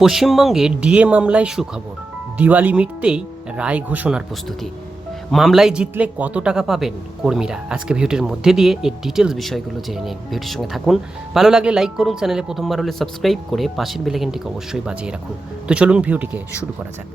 পশ্চিমবঙ্গে ডিএ মামলায় সুখবর। দিওয়ালি মিটতেই রায় ঘোষণার প্রস্তুতি। মামলায় জিতলে কত টাকা পাবেন কর্মীরা? আজকে ভিডিওটির মধ্যে দিয়ে এর ডিটেলস বিষয়গুলো জেনে নিন। ভিডিওটির সঙ্গে থাকুন। ভালো লাগলে লাইক করুন, চ্যানেলে প্রথমবার হলে সাবস্ক্রাইব করে পাশের বেলাইকনটিকে অবশ্যই বাজিয়ে রাখুন। তো চলুন ভিডিওটিকে শুরু করা যাক।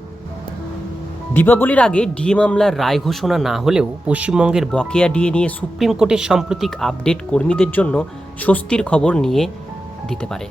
দীপাবলির আগে ডিএ মামলার রায় ঘোষণা না হলেও পশ্চিমবঙ্গের বকেয়া ডিএ নিয়ে সুপ্রিম কোর্টের সাম্প্রতিক আপডেট কর্মীদের জন্য স্বস্তির খবর নিয়ে দিতে পারে।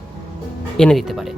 এনে দিতে পারে।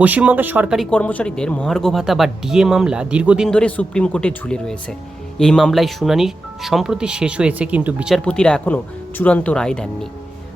পশ্চিমবঙ্গের সরকারি কর্মচারীদের মহার্ঘ ভাতা বা ডিএ মামলা দীর্ঘদিন ধরে সুপ্রিম কোর্টে ঝুলে রয়েছে। এই মামলায় শুনানি সম্প্রতি শেষ হয়েছে কিন্তু বিচারপতিরা এখনও চূড়ান্ত রায় দেননি।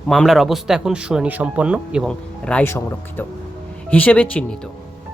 মামলার অবস্থা এখন শুনানি সম্পন্ন এবং রায় সংরক্ষিত। হিসেবে চিহ্নিত।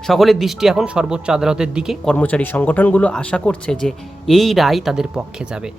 সকলের দৃষ্টি এখন সর্বোচ্চ আদালতের দিকে। কর্মচারী সংগঠনগুলো আশা করছে যে এই রায় তাদের পক্ষে যাবে।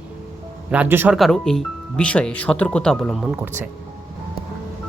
রাজ্য সরকারও এই বিষয়ে সতর্কতা অবলম্বন করছে।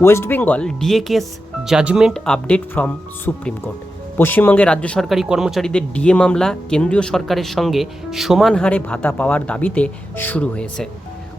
West Bengal DA case judgment update from Supreme Court. পশ্চিমবঙ্গে রাজ্য সরকারি কর্মচারীদের ডিএ মামলা কেন্দ্রীয় সরকারের সঙ্গে সমান হারে ভাতা পাওয়ার দাবিতে শুরু হয়েছে।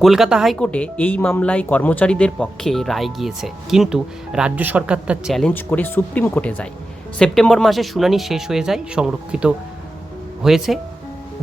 কলকাতা হাইকোর্টে এই মামলায় কর্মচারীদের পক্ষে রায় গিয়েছে, কিন্তু রাজ্য সরকার তা চ্যালেঞ্জ করে সুপ্রিম কোর্টে যায়। সেপ্টেম্বর মাসে শুনানি শেষ হয়ে যায়, সংরক্ষিত হয়েছে।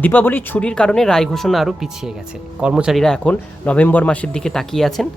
দীপাবলির ছুটির কারণে রায় ঘোষণা আরও পিছিয়ে গেছে। কর্মচারীরা এখন নভেম্বর মাসের দিকে তাকিয়ে আছেন।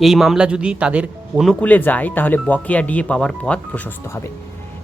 এই মামলা যদি তাদের অনুকূলে যায়, তাহলে বকেয়া ডিএ পাওয়ার পথ প্রশস্ত হবে।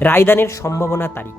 রায়দানের সম্ভাবনা তারিখ।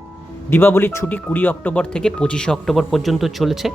দীপাবলির ছুটি কুড়ি অক্টোবর থেকে পঁচিশে অক্টোবর পর্যন্ত চলেছে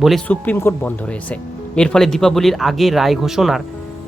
বলে সুপ্রিম কোর্ট বন্ধ রয়েছে। এর ফলে দীপাবলির আগে রায় ঘোষণার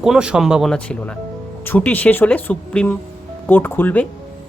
কোনো সম্ভাবনা ছিল না। ছুটি শেষ হলে সুপ্রিম কোর্ট খুলবে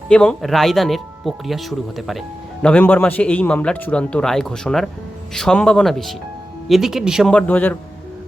এবং রায়দানের প্রক্রিয়া শুরু হতে পারে। নভেম্বর মাসে এই মামলার চূড়ান্ত রায় ঘোষণার সম্ভাবনা বেশি। এদিকে ডিসেম্বর দু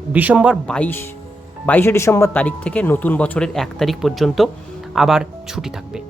ডিসেম্বর বাইশ বাইশে ডিসেম্বর তারিখ থেকে নতুন বছরের এক তারিখ পর্যন্ত আবার ছুটি থাকবে।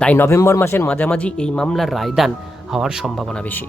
তাই নভেম্বর মাসের মাঝামাঝি এই মামলার রায়দান হওয়ার সম্ভাবনা বেশি।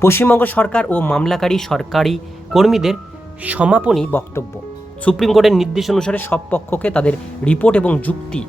পশ্চিমবঙ্গ সরকার ও মামলাকারী সরকারি কর্মীদের সমাপনী বক্তব্য। সুপ্রিম কোর্টের নির্দেশ অনুসারে সব পক্ষকে তাদের রিপোর্ট এবং যুক্তি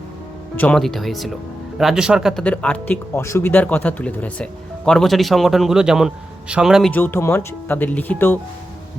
জমা দিতে হয়েছিল। রাজ্য সরকার তাদের আর্থিক অসুবিধার কথা তুলে ধরেছে। কর্মচারী সংগঠনগুলো যেমন সংগ্রামী যৌথ মঞ্চ তাদের লিখিত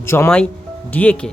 জমাই ডিএকে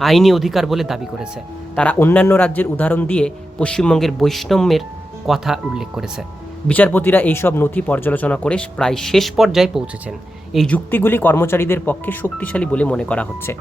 আইনি অধিকার বলে দাবি করেছে। তারা অন্যান্য রাজ্যের উদাহরণ দিয়ে পশ্চিমবঙ্গের বৈষম্যের কথা উল্লেখ করেছে। বিচারপতিরা এইসব নথি পর্যালোচনা করে প্রায় শেষ পর্যায়ে পৌঁছেছেন। এই যুক্তিগুলি কর্মচারীদের পক্ষে শক্তিশালী বলে মনে করা হচ্ছে।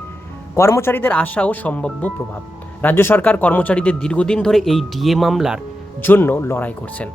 কর্মচারীদের আশা ও সম্ভাব্য প্রভাব। রাজ্য সরকার কর্মচারীদের দীর্ঘদিন ধরে এই ডিএ মামলার জন্য লড়াই করছেন।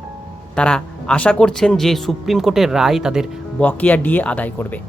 তারা আশা করছেন যে সুপ্রিম কোর্টের রায় তাদের বকেয়া ডিএ আদায় করবে।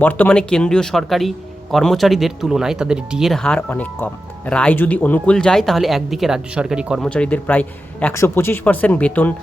বর্তমানে কেন্দ্রীয় সরকারি কর্মচারীদের তুলনায় তাদের ডিএর হার অনেক কম। রায় যদি অনুকূল যায়, তাহলে একদিকে রাজ্য সরকারি কর্মচারীদের প্রায় একশো পঁচিশ পার্সেন্ট বেতন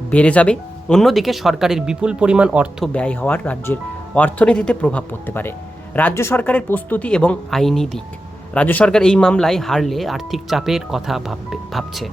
বেড়ে যাবে, অন্যদিকে সরকারের বিপুল পরিমাণ অর্থ ব্যয় হওয়ার রাজ্যের অর্থনীতিতে প্রভাব পড়তে পারে। রাজ্য সরকারের প্রস্তুতি এবং আইনি দিক। রাজ্য সরকার এই মামলায় হারলে আর্থিক চাপের কথা ভাববে, ভাবছে।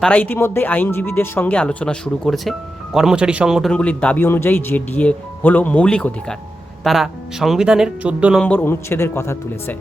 তারা ইতিমধ্যে আইনজীবীদের সঙ্গে আলোচনা শুরু করেছে। কর্মচারী সংগঠনগুলির দাবি অনুযায়ী যে ডিএ হলো মৌলিক অধিকার। তারা সংবিধানের চোদ্দ নম্বর অনুচ্ছেদের কথা তুলেছে।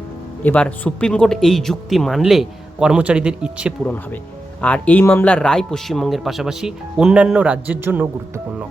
এবার সুপ্রিম কোর্ট এই যুক্তি মানলে কর্মচারীদের ইচ্ছে পূরণ হবে। আর এই মামলার রায় পশ্চিমবঙ্গের পাশাপাশি অন্যান্য রাজ্যের জন্য গুরুত্বপূর্ণ।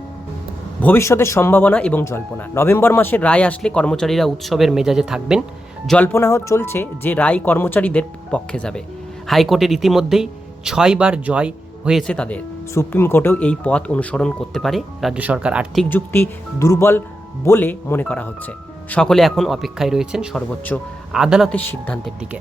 ভবিষ্যতের সম্ভাবনা এবং জল্পনা। নভেম্বর মাসের রায় আসলে কর্মচারীরা উৎসবের মেজাজে থাকবেন। জল্পনা চলছে যে রায় কর্মচারীদের পক্ষে যাবে। হাইকোর্টের ইতিমধ্যেই ছয়বার জয় হয়েছে তাদের। সুপ্রিম কোর্টেও এই পথ অনুসরণ করতে পারে। রাজ্য সরকার আর্থিক যুক্তি দুর্বল বলে মনে করা হচ্ছে। সকলে এখন অপেক্ষায় রয়েছেন সর্বোচ্চ আদালতের সিদ্ধান্তের দিকে।